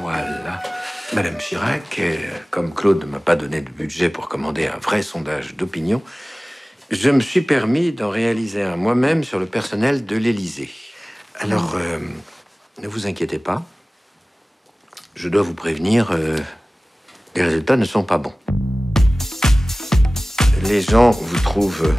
Voilà. Madame Chirac, euh, comme Claude ne m'a pas donné de budget pour commander un vrai sondage d'opinion, je me suis permis d'en réaliser un moi-même sur le personnel de l'Élysée. Alors, euh, ne vous inquiétez pas. Je dois vous prévenir, euh, les résultats ne sont pas bons. Les gens vous trouvent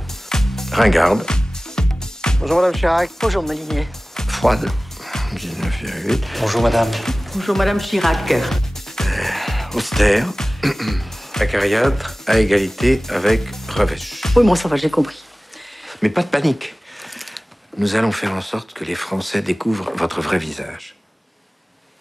ringarde, Bonjour Madame Chirac. Bonjour Molinier. froide, 19,8, Bonjour Madame. Bonjour Madame Chirac. austère, acariâtre, à égalité avec revêche. Oui, bon, ça va, j'ai compris. Mais pas de panique. Nous allons faire en sorte que les Français découvrent votre vrai visage.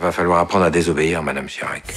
Va falloir apprendre à désobéir, Madame Chirac.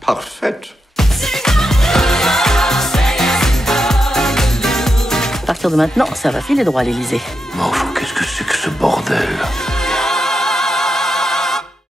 Parfaite. De maintenant, ça va filer droit à. Mais enfin, qu'est-ce que c'est que ce bordel?